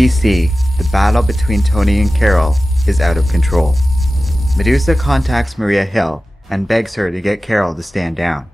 DC, the battle between Tony and Carol is out of control. Medusa contacts Maria Hill and begs her to get Carol to stand down.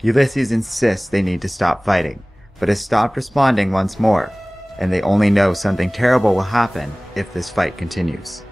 Ulysses insists they need to stop fighting, but has stopped responding once more, and they only know something terrible will happen if this fight continues.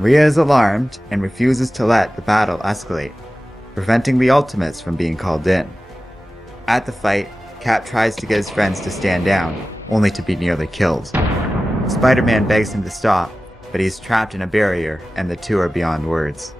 Maria is alarmed and refuses to let the battle escalate, preventing the Ultimates from being called in. At the fight, Cap tries to get his friends to stand down, only to be nearly killed. Spider-Man begs him to stop, but he's trapped in a barrier and the two are beyond words.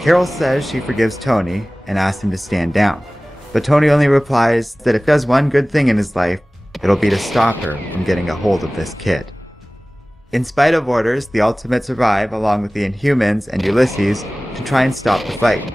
Carol says she forgives Tony and asks him to stand down, but Tony only replies that if does one good thing in his life, it'll be to stop her from getting a hold of this kid. In spite of orders, the Ultimates arrive along with the Inhumans and Ulysses to try and stop the fight.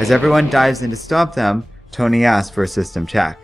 As everyone dives in to stop them, Tony asks for a system check.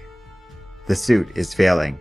The suit is failing.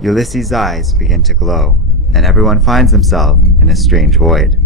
Ulysses' eyes begin to glow, and everyone finds themselves in a strange void.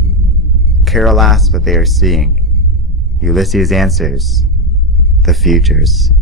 Carol asks what they are seeing. Ulysses answers, the futures.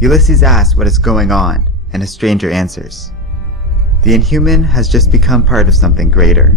Ulysses asks what is going on, and a stranger answers. The Inhuman has just become part of something greater.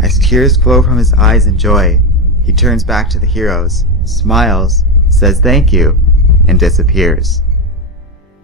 As tears flow from his eyes in joy, he turns back to the heroes, smiles, says thank you, and disappears.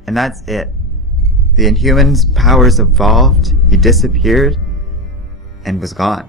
And that's it. The Inhuman's powers evolved, he disappeared, and was gone.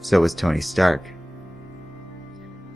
So was Tony Stark.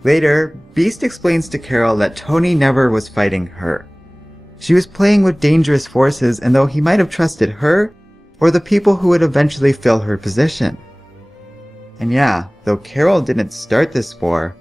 Later, Beast explains to Carol that Tony never was fighting her. She was playing with dangerous forces and though he might have trusted her, or the people who would eventually fill her position. And yeah, though Carol didn't start this war,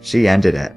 she ended it.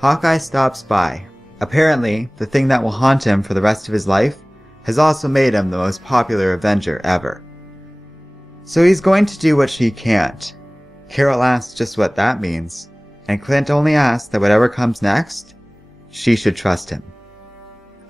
Hawkeye stops by. Apparently, the thing that will haunt him for the rest of his life has also made him the most popular Avenger ever. So he's going to do what she can't, Carol asks just what that means, and Clint only asks that whatever comes next, she should trust him.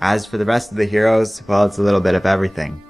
As for the rest of the heroes, well, it's a little bit of everything.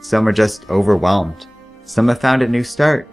Some are just overwhelmed. Some have found a new start.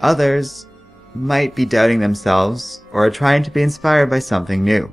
Others might be doubting themselves or are trying to be inspired by something new.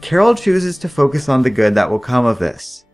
Carol chooses to focus on the good that will come of this,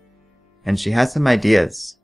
and she has some ideas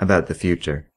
about the future.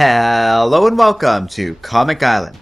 Hello and welcome to Comic Island.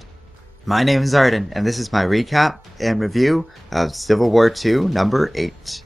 My name is Arden, and this is my recap and review of Civil War II number 8.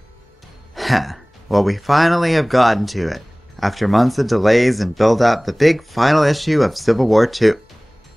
Huh. Well, we finally have gotten to it. After months of delays and build up, the big final issue of Civil War II.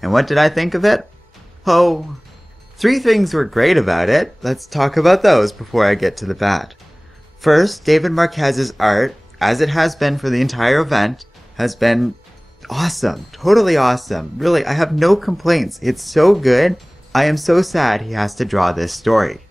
And what did I think of it? Oh, three things were great about it. Let's talk about those before I get to the bad. First, David Marquez's art, as it has been for the entire event, has been awesome. Totally awesome. Really, I have no complaints. It's so good. I am so sad he has to draw this story.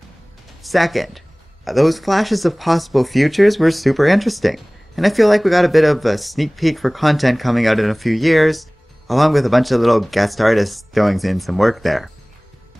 Second, those flashes of possible futures were super interesting. And I feel like we got a bit of a sneak peek for content coming out in a few years, along with a bunch of little guest artists throwing in some work there.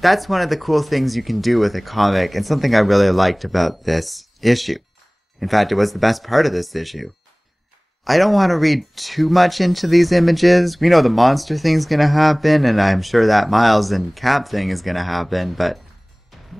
That's one of the cool things you can do with a comic and something I really liked about this issue. In fact, it was the best part of this issue. I don't want to read too much into these images. We know the monster thing's going to happen, and I'm sure that Miles and Cap thing is going to happen, but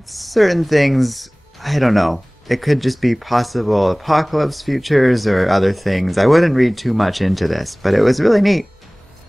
certain things, I don't know. It could just be possible apocalypse futures or other things. I wouldn't read too much into this, but it was really neat.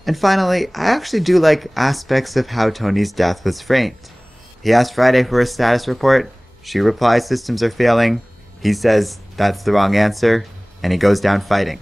And finally, I actually do like aspects of how Tony's death was framed. He asks Friday for a status report. She replies systems are failing. He says that's the wrong answer, and he goes down fighting.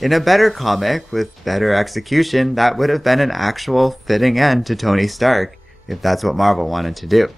In a better comic, with better execution, that would have been an actual fitting end to Tony Stark, if that's what Marvel wanted to do.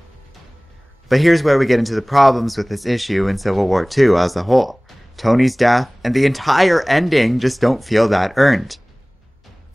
But here's where we get into the problems with this issue in Civil War II as a whole. Tony's death and the entire ending just don't feel that earned.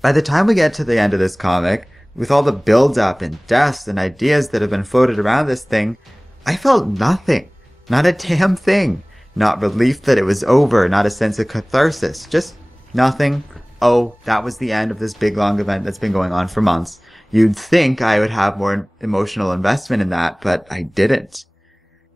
By the time we get to the end of this comic, with all the build up and deaths and ideas that have been floated around this thing, I felt nothing. Not a damn thing. Not relief that it was over, not a sense of catharsis. Just nothing. Oh, that was the end of this big long event that's been going on for months. You'd think I would have more emotional investment in that, but I didn't.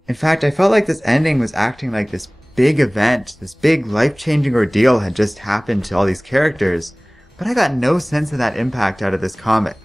In fact, I felt like this ending was acting like this big event, this big life-changing ordeal had just happened to all these characters, but I got no sense of that impact out of this comic.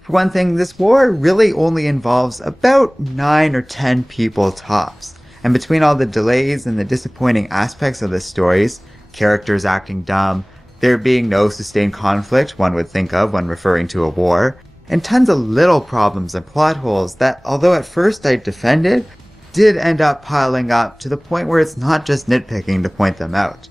For one thing, this war really only involves about 9 or 10 people tops. And between all the delays and the disappointing aspects of the stories, characters acting dumb, there being no sustained conflict one would think of when referring to a war, and tons of little problems and plot holes that, although at first I defended, did end up piling up to the point where it's not just nitpicking to point them out.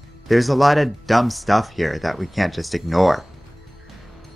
There's a lot of dumb stuff here that we can't just ignore.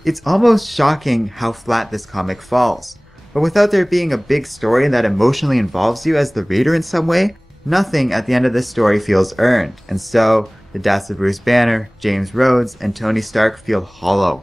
It's almost shocking how flat this comic falls. But without there being a big story that emotionally involves you as the reader in some way, nothing at the end of this story feels earned, and so the deaths of Bruce Banner, James Rhodes, and Tony Stark feel hollow.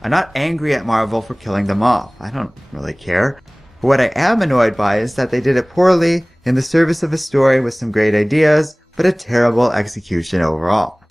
I'm not angry at Marvel for killing them off, I don't really care. But what I am annoyed by is that they did it poorly, in the service of a story with some great ideas, but a terrible execution overall.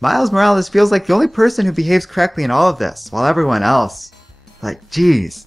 Miles Morales feels like the only person who behaves correctly in all of this, while everyone else, like, geez,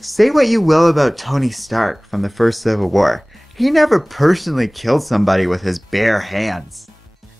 Say what you will about Tony Stark from the first Civil War. He never personally killed somebody with his bare hands.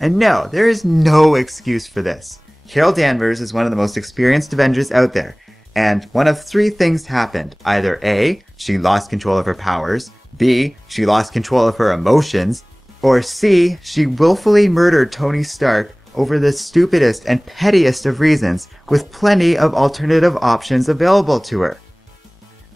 And no, there is no excuse for this. Carol Danvers is one of the most experienced Avengers out there, and one of three things happened. Either A, she lost control of her powers, B, she lost control of her emotions, or C, she willfully murdered Tony Stark over the stupidest and pettiest of reasons, with plenty of alternative options available to her.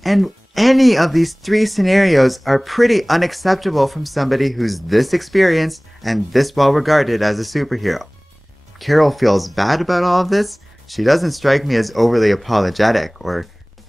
And any of these three scenarios are pretty unacceptable from somebody who's this experienced and this well regarded as a superhero. Carol feels bad about all of this. She doesn't strike me as overly apologetic or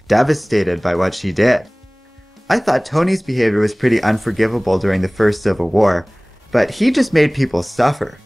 devastated by what she did. I thought Tony's behavior was pretty unforgivable during the first Civil War, but he just made people suffer.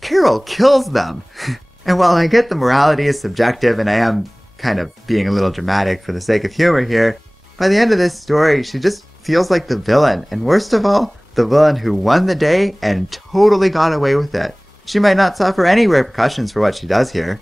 Carol kills them! and while I get the morality is subjective and I am kind of being a little dramatic for the sake of humor here, by the end of this story, she just feels like the villain, and worst of all, the villain who won the day and totally got away with it. She might not suffer any repercussions for what she does here.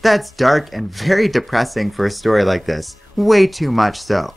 That's dark and very depressing for a story like this, way too much so.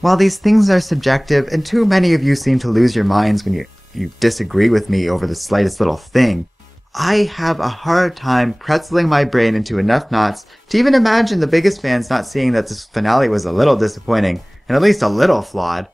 While these things are subjective, and too many of you seem to lose your minds when you, you disagree with me over the slightest little thing, I have a hard time pretzeling my brain into enough knots to even imagine the biggest fans not seeing that this finale was a little disappointing and at least a little flawed.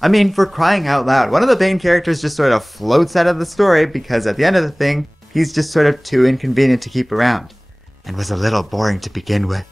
I mean, for crying out loud, one of the main characters just sort of floats out of the story because at the end of the thing, he's just sort of too inconvenient to keep around and was a little boring to begin with.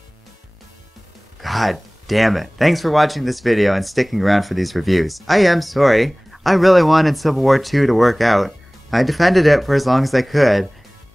God damn it. Thanks for watching this video and sticking around for these reviews. I am sorry. I really wanted Civil War 2 to work out. I defended it for as long as I could,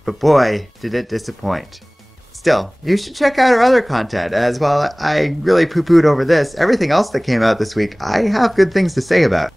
but boy, did it disappoint. Still, you should check out our other content, as while I really poo-pooed over this, everything else that came out this week, I have good things to say about.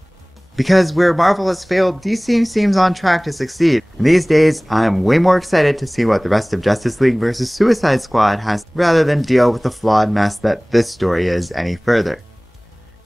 Because where Marvel has failed, DC seems on track to succeed. And these days, I'm way more excited to see what the rest of Justice League vs. Suicide Squad has, rather than deal with the flawed mess that this story is any further.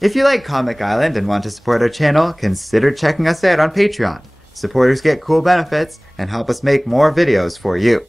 If you like Comic Island and want to support our channel, consider checking us out on Patreon. Supporters get cool benefits and help us make more videos for you.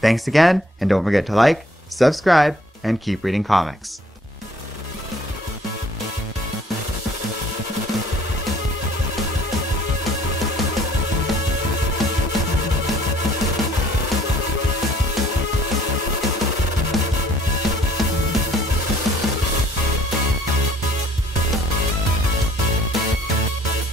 Thanks again, and don't forget to like, subscribe, and keep reading comics.